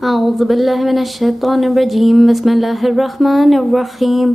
اعوذ باللہ من الشیطان الرجیم بسم اللہ الرحمن الرحیم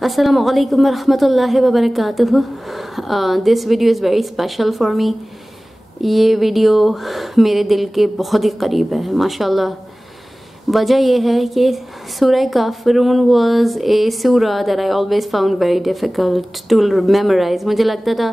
السلام علیکم ورحمۃ اللہ وبرکاتہ this video is very special for me یہ ویڈیو میرے دل کے بہت ہی قریب ہے ماشاء اللہ وجہ یہ ہے کہ سورہ کافرون واز اے سورہ that I always found very difficult to memorise مجھے لگتا تھا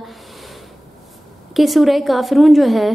کہ سورہ کافرون جو ہے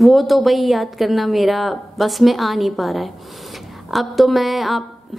وہ تو بھائی یاد کرنا میرا بس میں آ نہیں پا رہا ہے۔ اب تو میں آپ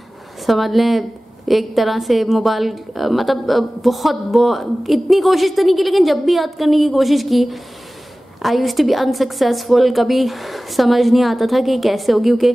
سمجھ لیں ایک طرح سے موبائل مطلب بہت بہت، اتنی کوشش تو نہیں کی، لیکن جب بھی یاد کرنے کی کوشش کی۔ I use to be unsuccessful کبھی سمجھ نہیں آتا تھا کہ کیسے ہوگی، کیونکہ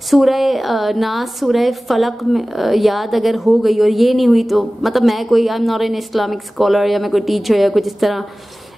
سورہ ناس، سورہ فلق میں یاد اگر ہو گئی اور یہ نہیں ہوئی تو مطلب میں کوئی I am not an Islamic scholar یا میں کوئی ٹیچر یا کچھ اس طرح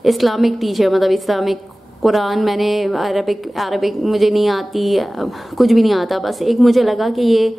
اسلامک ٹیچر مطلب اسلامک قرآن میں نے عربک عربک مجھے نہیں آتی، کچھ بھی نہیں آتا، بس ایک مجھے لگا کہ یہ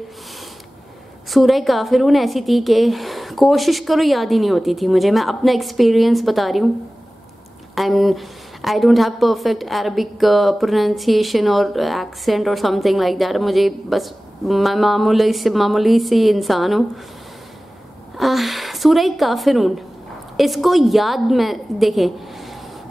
سورہ کافرون ایسی تھی کہ کوشش کرو، یاد ہی نہیں ہوتی تھی مجھے۔ میں اپنا ایکسپیرینس بتا رہی ہوں۔ I I don't have perfect Arabic pronunciation اور ایکسینٹ اور سم تھنگ لائک دیٹ مجھے بس میں معمولی سے، معمولی سی انسان ہوں۔ سورہ کافرون۔ اس کو یاد میں، دیکھیں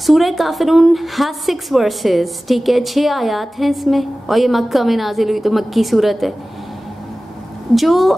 سورہ کافرون ہیز سکس ورسز ٹھیک ہے، چھ آیات ہیں اس میں، اور یہ مکہ میں نازل ہوئی تو مکی صورت ہے۔ جو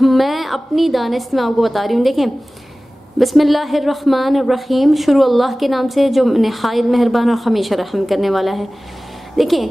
میں اپنی دانست میں آپ کو بتا رہی ہوں، دیکھیں، بسم اللہ الرحمن الرحیم، شروع اللہ کے نام سے، جو نہایت مہربان اور ہمیشہ رحم کرنے والا ہے۔ دیکھیں،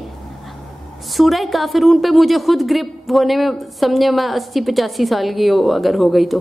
سورہ کافرون پہ مجھے خود گرپ ہونے میں سمجھے میں اسی پچاسی سال کی ہو، اگر ہو گئی تو۔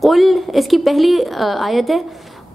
قل، اس کی پہلی آیت ہے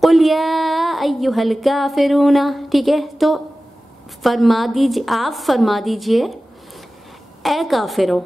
قل یا ایوہ الکافرون ٹھیک ہے تو فرما دیجیے آپ فرما دیجیے اے کافروں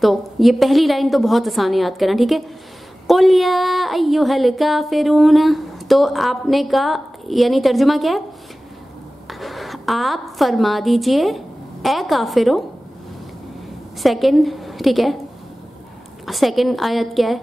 تو یہ پہلی لائن تو بہت آسان یاد کرنا ٹھیک ہے قل یا ایوہ الکافرون تو آپ نے کہا یعنی ترجمہ کیا ہے؟ آپ فرما دیجیے اے کافروں سیکنڈ ٹھیک ہے سیکنڈ آیت کیا ہے؟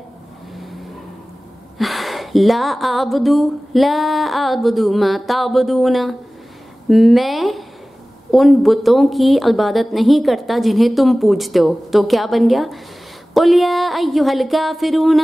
لا آبدو لا آبدو ما تعبدون. میں ان بتوں کی عبادت نہیں کرتا جنہیں تم پوجتے ہو۔ تو کیا بن گیا؟ قل یا ایوہ الکافرون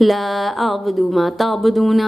لا آبدو ما تعبدون۔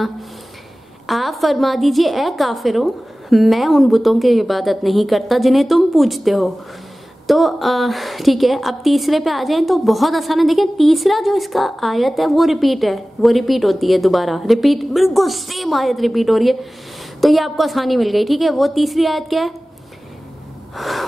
آپ فرما دیجیے، اے کافروں، میں ان بتوں کی عبادت نہیں کرتا جنہیں تم پوجتے ہو۔ تو ٹھیک ہے، اب تیسرے پہ آ جائیں تو بہت آسان ہے۔ دیکھیں، تیسرا جو اس کا آیت ہے وہ ریپیٹ ہے، وہ ریپیٹ ہوتی ہے دوبارہ۔ ریپیٹ بالکل سیم آیت ریپیٹ ہو رہی ہے۔ تو یہ آپ کو آسانی مل گئی، ٹھیک ہے۔ وہ تیسری آیت کیا ہے؟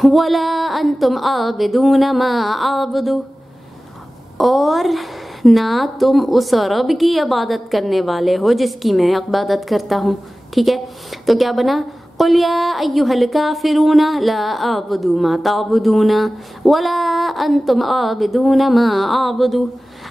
وَلَا أَنْتُمْ عَابِدُونَ مَا عَابُدُ۔ اور نہ تم اس رب کی عبادت کرنے والے ہو جس کی میں عبادت کرتا ہوں، ٹھیک ہے۔ تو کیا بنا؟ قل يا أيها الكافرون لا أعبد ما تعبدون ولا أنتم عابدون ما أعبد.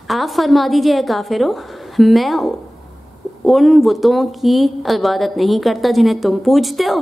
آپ فرما دیجیے کافروں میں ان بتوں کی عبادت نہیں کرتا جنہیں تم پوجتے ہو،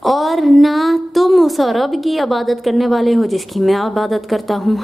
اور نہ تم اس رب کی عبادت کرنے والے ہو جس کی میں عبادت کرتا ہوں۔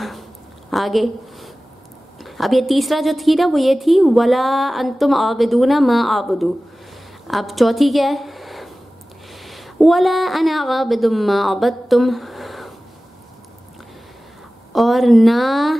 آگے، اب یہ تیسرا جو تھی نا وہ یہ تھی، ولا انتم عابدون ما عابدو اب چوتھی کیا ہے؟ ولا انا عابد ما عبدتم. اور نہ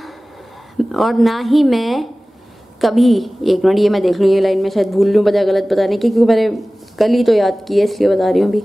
اور نہ ہی میں کبھی، ایک منٹ، یہ میں دیکھ لوں، یہ لائن میں شاید بھول لوں بتا غلط بتانے کی، کیونکہ میں نے کل ہی تو یاد کی ہے، اس لیے بتا رہی ہوں ابھی۔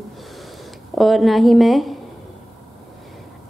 اور نہ ہی میں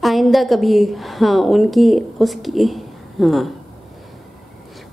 آئندہ کبھی ہاں ان کی، اس کی ہاں۔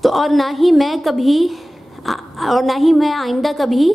تو اور نہ ہی میں کبھی، اور نہ ہی میں آئندہ کبھی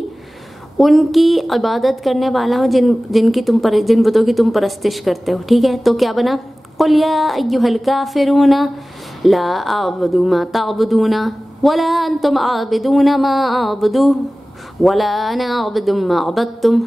ان کی عبادت کرنے والا ہوں جن جن کی تم پر جن بتوں کی تم پرستش کرتے ہو، ٹھیک ہے؟ تو کیا بنا؟ قل یا ایوہ الکافرون لا اعبد ما تعبدون ولا انتم عابدون ما اعبدو ولا انا اعبد ما عبدتم۔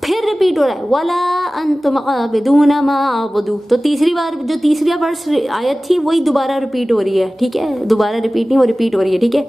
پھر ریپیٹ ہو رہا ہے، ولا انتم عابدون ما اعبدو تو تیسری بار جو تیسری ورس آیت تھی، وہی دوبارہ ریپیٹ ہو رہی ہے، ٹھیک ہے؟ دوبارہ ریپیٹ نہیں، وہ ریپیٹ ہو رہی ہے، ٹھیک ہے؟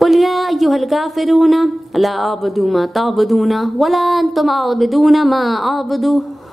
قل يا أيها الكافرون، لا أعبد ما تعبدون، ولا أنتم عابدون ما أعبد،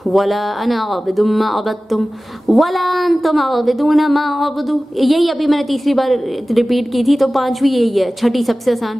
ولا أنا عابد ما عبدتم، ولا أنتم عابدون ما عبد یہی ابھی میں نے تیسری بار ریپیٹ کی تھی، تو پانچویں یہی ہے، چھٹی سب سے آسان.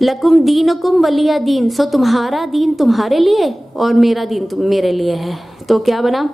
لکم دینکم ولی دین، سو تمہارا دین تمہارے لیے اور میرا دین تم میرے لیے ہے. تو کیا بنا؟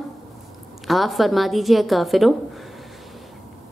آپ فرما دیجیے کافروں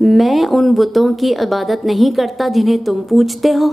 میں ان بتوں کی عبادت نہیں کرتا جنہیں تم پوچھتے ہو،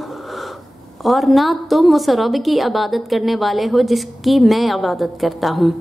اور نہ تم اس رب کی عبادت کرنے والے ہو جس کی میں عبادت کرتا ہوں۔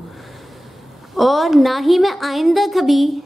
اور نہ ہی میں آئندہ کبھی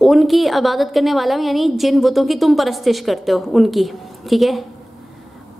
ان کی عبادت کرنے والا ہوں یعنی جن بتوں کی تم پرستش کرتے ہو، ان کی، ٹھیک ہے؟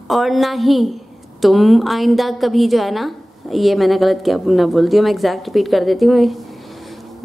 اور نہ ہی تم آئندہ کبھی جو ہے نا، یہ میں نے غلط کیا، نہ بول دی میں ایگزیکٹ ریپیٹ کر دیتی ہوں۔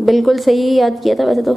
بالکل صحیح یاد کیا تھا ویسے تو۔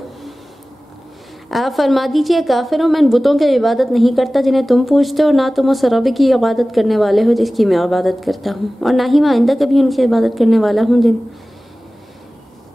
آپ فرما دیجیے، کافروں میں ان بتوں کی عبادت نہیں کرتا جنہیں تم پوچھتے ہو، نہ تم اس رب کی عبادت کرنے والے ہو جس کی میں عبادت کرتا ہوں، اور نہ ہی میں آئندہ کبھی ان کی عبادت کرنے والا ہوں جن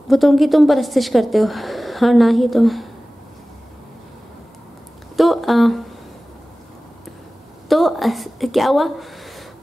بتوں کی تم پرستش کرتے ہو، اور نہ ہی تم۔ تو تو کیا ہوا؟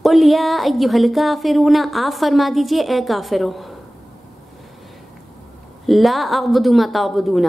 قل یا ایوہ الکافرون، آپ فرما دیجیے، اے کافروں، لا اعبد ما تعبدون۔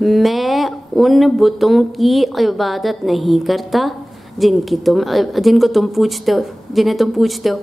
میں ان بتوں کی عبادت نہیں کرتا جن کی تم جن کو تم پوچھتے ہو جنہیں تم پوچھتے ہو۔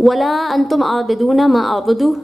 ولا انتم عابدون ما اعبدو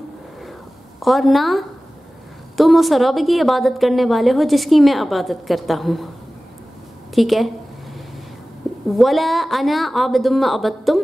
اور نہ تم اس رب کی عبادت کرنے والے ہو جس کی میں عبادت کرتا ہوں۔ ٹھیک ہے۔ ولا انا عابد ما عبدتم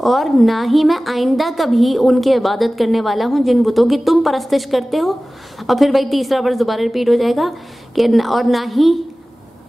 اور نہ ہی میں آئندہ کبھی ان کی عبادت کرنے والا ہوں جن بتوں کی تم پرستش کرتے ہو۔ اور پھر وہی تیسرا ورز دوبارہ ریپیٹ ہو جائے گا کہ اور نہ ہی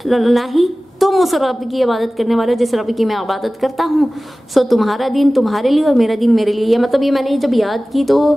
نہ ہی تم اس رب کی عبادت کرنے والے ہو جس رب کی میں عبادت کرتا ہوں۔ سو تمہارا دین تمہارے لیے اور میرا دین میرے لیے۔ یہ مطلب یہ میں نے جب یاد کی تو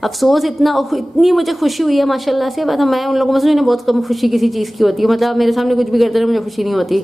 افسوس اتنا اتنی مجھے خوشی ہوئی ہے ماشاء اللہ سے میں ان لوگوں میں بہت کم خوشی کسی چیز کی ہوتی ہے۔ مطلب میرے سامنے کچھ بھی کرتے رہے، مجھے خوشی نہیں ہوتی۔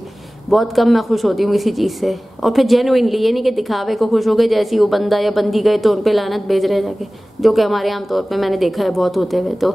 بہت کم میں خوش ہوتی ہوں کسی چیز سے۔ اور پھر جینوئنلی یہ نہیں کہ دکھاوے کو خوش ہو گئے جیسی وہ بندہ یا بندی گئے تو ان پہ لانت بھیج رہے جا کے، جو کہ ہمارے عام طور پہ میں نے دیکھا ہے بہت ہوتے ہوئے تو۔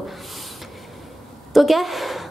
تو کیا؟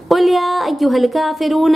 قل یا ایوہ الکافرون،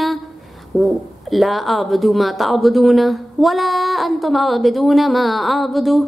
لا اعبدو ما تعبدون ولا انتم عابدون ما اعبدو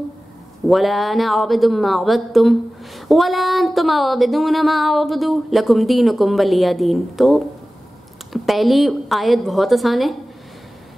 ولا انا عابد ما عبدتم ولا انتم عابدون ما عبدو لکم دینکم ولی دین۔ تو پہلی آیت بہت آسان ہے۔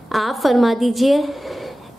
آپ فرما دیجیے،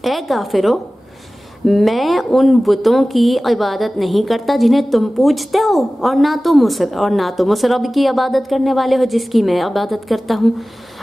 اے کافرو، میں ان بتوں کی عبادت نہیں کرتا جنہیں تم پوچھتے ہو، اور نہ تم اور نہ تم اس رب کی عبادت کرنے والے ہو جس کی میں عبادت کرتا ہوں۔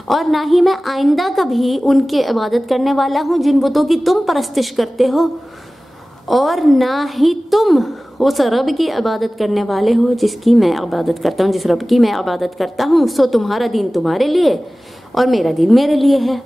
اور نہ ہی میں آئندہ کبھی ان کی عبادت کرنے والا ہوں جن بتوں کی تم پرستش کرتے ہو۔ اور نہ ہی تم اس رب کی عبادت کرنے والے ہو جس کی میں عبادت کرتا ہوں، جس رب کی میں عبادت کرتا ہوں۔ سو تمہارا دین تمہارے لیے اور میرا دین میرے لیے ہے۔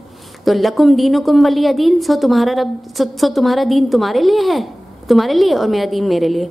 تو لکم دینکم ولی دین سو تمہارا رب سو, سو تمہارا دین تمہارے لیے ہے تمہارے لیے اور میرا دین میرے لیے۔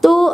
تو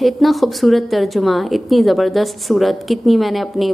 اتنا خوبصورت ترجمہ اتنی زبردست صورت کتنی میں نے اپنی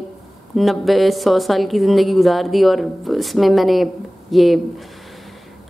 نبے سو سال کی زندگی گزار دی اور اس میں میں نے یہ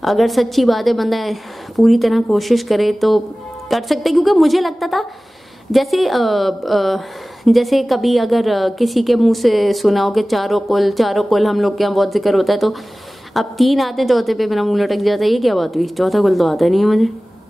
اگر سچی بات ہے بندہ پوری طرح کوشش کرے تو کر سکتے کیونکہ مجھے لگتا تھا جیسے جیسے کبھی اگر کسی کے منہ سے سنا ہو کہ چاروں کل چاروں کل ہم لوگ کے یہاں بہت ذکر ہوتا ہے، تو اب تین آتے ہیں چوتھے پہ، میرا منہ لٹک جاتا ہے، یہ کیا بات ہوئی؟ چوتھا کل تو آتا نہیں ہے مجھے۔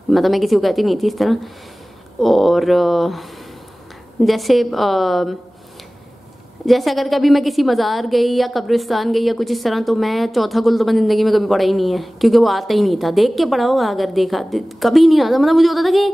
مطلب میں کسی کو کہتی نہیں تھی اس طرح۔ اور جیسے جیسے اگر کبھی میں کسی مزار گئی یا قبرستان گئی یا کچھ اس طرح، تو میں چوتھا کل تو میں زندگی میں کبھی پڑھا ہی نہیں ہے، کیونکہ وہ آتا ہی نہیں تھا۔ دیکھ کے پڑھا ہوگا اگر دیکھا، کبھی نہیں آتا۔ مطلب مجھے ہوتا تھا کہ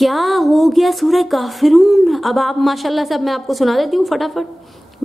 کیا ہو گیا سورہ کافرون؟ اب آپ ماشاءاللہ سے اب میں آپ کو سنا دیتی ہوں فٹافٹ۔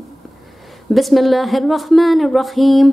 بسم اللہ الرحمن الرحیم۔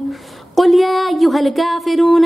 قل یا ایوہ الكافرون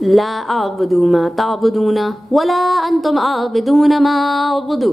لا اعبدو ما تعبدون ولا انتم عابدون ما اعبدو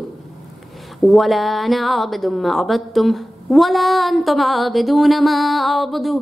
ولا انا عابد ما عبدتم ولا انتم عابدون ما اعبدو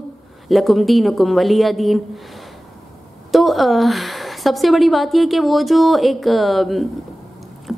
لکم دینکم ولی دین۔ تو، آہ سب سے بڑی بات یہ کہ وہ جو ایک،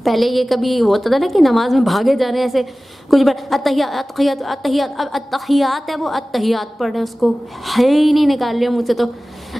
پہلے یہ کبھی ہوتا تھا نا کہ نماز میں بھاگے جا رہے ہیں ایسے کچھ بڑا اتحیات اتحیات اتحیات ہے وہ، اتحیات پڑھ رہے ہیں اس کو، ہے ہی نہیں نکال لیا مجھ سے تو۔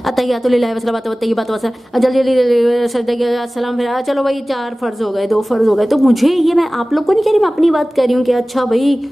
اتحیات اللہ وسلم طیبات وسلم جلدی جلدی سجدہ السلام پھر چلو بھائی چار فرض ہو گئے، دو فرض ہو گئے۔ تو مجھے یہ میں آپ لوگ کو نہیں کہہ رہی، میں اپنی بات کر رہی ہوں کہ اچھا بھائی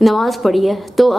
نماز پڑھی ہے۔ تو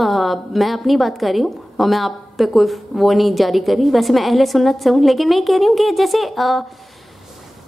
میں اپنی بات کر رہی ہوں۔ اور میں آپ پہ کوئی وہ نہیں جاری کری ویسے میں اہل سنت سے ہوں، لیکن میں کہہ رہی ہوں کہ جیسے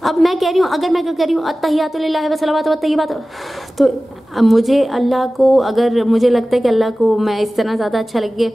اب میں کہہ رہی ہوں، اگر میں کہہ رہی ہوں اتحیات اللہ وسلمات و طیبات، تو مجھے اللہ کو، اگر مجھے لگتا ہے کہ اللہ کو میں اس طرح زیادہ اچھا لگے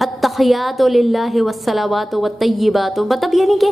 اتحیات اللہ وسلمات و طیبات مطلب یعنی کہ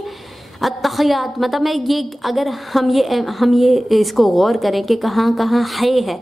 اتحیات مطلب میں یہ، اگر ہم یہ ہم یہ اس کو غور کریں کہ کہاں کہاں ہے ہے۔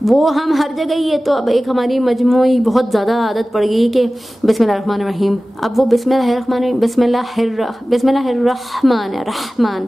وہ ہم ہر جگہ ہی ہے تو اب ایک ہماری مجموعی بہت زیادہ عادت پڑ گئی کہ بسم اللہ الرحمن الرحیم۔ اب وہ بسم اللہ الرحمن بسم اللہ بسم اللہ الرحمن رحمان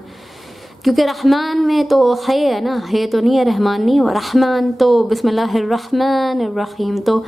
کیونکہ رحمان میں تو ہے نا، ہے تو نہیں ہے رحمان نہیں ہو رحمان تو بسم اللہ الرحمن الرحیم۔ تو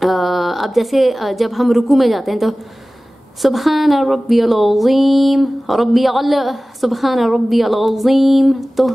اب جیسے جب ہم رکو میں جاتے ہیں تو سبحان ربی العظیم، ربی سبحان ربی العظیم۔ تو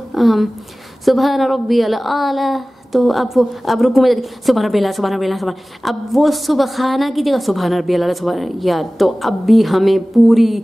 سبحان ربی العلیٰ تو اب وہ اب رکو میں سبحان ربی اللہ سبحان ربی اللہ سبحان اب وہ سبحانہ کی جگہ سبحان ربی اللہ سبحان یار تو اب بھی ہمیں پوری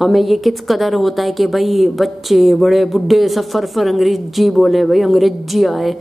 ہمیں یہ کس قدر ہوتا ہے کہ بھائی بچے، بڑے بڈھے، سفر فر انگریزی بولے، بھائی انگریزی آئے،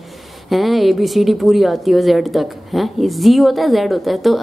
ہیں اے بی سی ڈی پوری آتی ہو زیڈ تک، ہیں، یہ زی ہوتا ہے، زیڈ ہوتا ہے، تو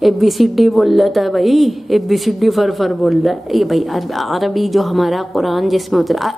اے بی سی ڈی بول رہا ہے بھائی، اے بی سی ڈی فر فر بول رہا ہے۔ یہ بھائی عربی جو ہمارا قرآن جس میں اترا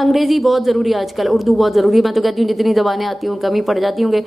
انگریزی بہت ضروری ہے آج کل، اردو بہت ضروری ہے۔ میں تو کہتی ہوں، جتنی زبانیں آتی ہوں کمی پڑ جاتی ہوں کہ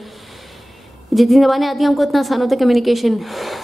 جتنی زبانیں آتی ہیں، ہم کو اتنا آسان ہوتا ہے کمیونیکیشن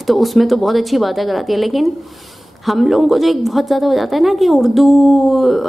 تو اس میں تو بہت اچھی باتیں کراتی ہے لیکن ہم لوگوں کو جو ایک بہت زیادہ ہو جاتا ہے نا کہ اردو،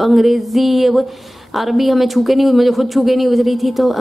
انگریزی وہ، عربی ہمیں چھوکے نہیں مجھے خود چھوکے نہیں گزری تھی تو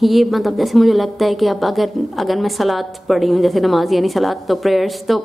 یہ مطلب جیسے مجھے لگتا ہے کہ اب اگر اگر میں سلاد پڑھی ہوں، جیسے نماز یعنی سلاد تو پریئرس تو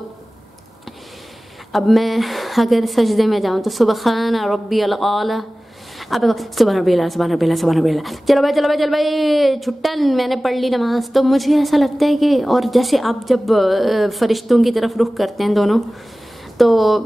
اب میں اگر سجدے میں جاؤں تو سبحان ربی العلیٰ اب سبحان ربی اللہ سبحان ربی اللہ سبحان ربی اللہ چلو بھائی چلو بھائی چلو بھائی، چھٹن، میں نے پڑھ لی نماز۔ تو مجھے ایسا لگتا ہے کہ اور جیسے آپ جب فرشتوں کی طرف رخ کرتے ہیں دونوں، تو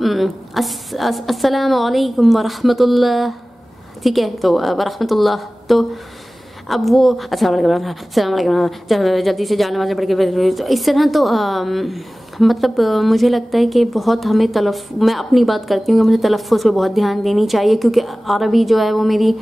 السلام علیکم ورحمۃ اللہ۔ ٹھیک ہے، تو ورحمۃ اللہ۔ تو اب وہ السلام علیکم السلام علیکم جلدی سے جانے والے پڑھ کے تو اس طرح تو مطلب مجھے لگتا ہے کہ بہت ہمیں تلف، میں اپنی بات کرتی ہوں کہ مجھے تلفظ پہ بہت دھیان دینی چاہیے، کیونکہ عربی جو ہے وہ میری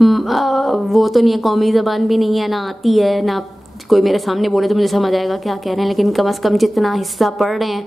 وہ تو نہیں ہے، قومی زبان بھی نہیں ہے، نہ آتی ہے، نہ کوئی میرے سامنے بولے تو مجھے سمجھ آئے گا کیا کہہ رہے ہیں، لیکن کم از کم جتنا حصہ پڑھ رہے ہیں،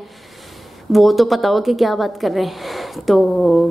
وہ تو پتا ہو کہ کیا بات کر رہے ہیں۔ تو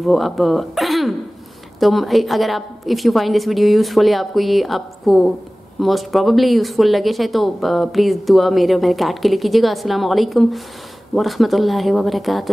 وہ اب تو اگر آپ if you find this video useful ہے آپ کو یہ آپ کو موسٹ پرابلی یوزفل لگے شاید تو پلیز دعا میرے میرے کیٹ کے لیے کیجیے گا۔ السلام علیکم ورحمۃ اللہ وبرکاتہ۔